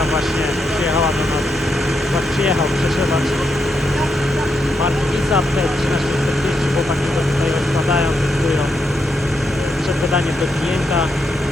fabryka właśnie przyjechała do nas. Tak przyjechał przesiewacz Markinica P1340. Chłopaki to tutaj rozkładają, testują. Przed wydaniem do klienta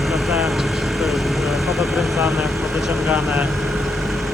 sprawdzają, czy wszystko jest e, podokręcane, powyciągane,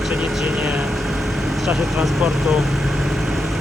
czy nic się nie w czasie transportu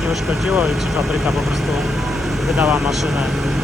nie uszkodziło i czy fabryka po prostu wydała maszynę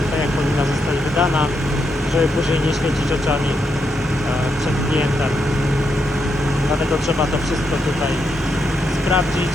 tak jak powinna zostać wydana, żeby później nie świecić oczami e, przed klientem. Dlatego trzeba to wszystko tutaj sprawdzić.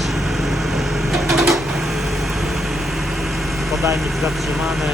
Podajnik zatrzymany,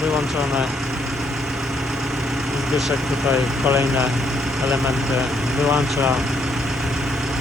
wyłączone. Zbyszek tutaj kolejne elementy wyłącza.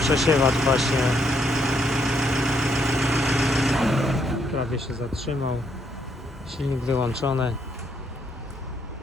Przesiewacz właśnie prawie się zatrzymał. Silnik wyłączony.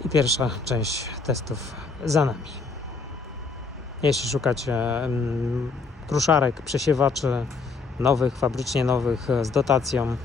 I pierwsza część testów za nami. Jeśli szukacie kruszarek, przesiewaczy nowych, fabrycznie nowych e, z dotacją,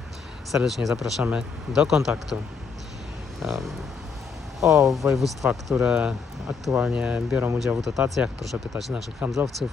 serdecznie zapraszamy do kontaktu. O województwa, które aktualnie biorą udział w dotacjach, proszę pytać naszych handlowców.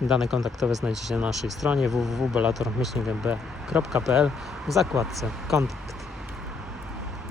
Dane kontaktowe znajdziecie na naszej stronie www.belator.pl w zakładce kontakt.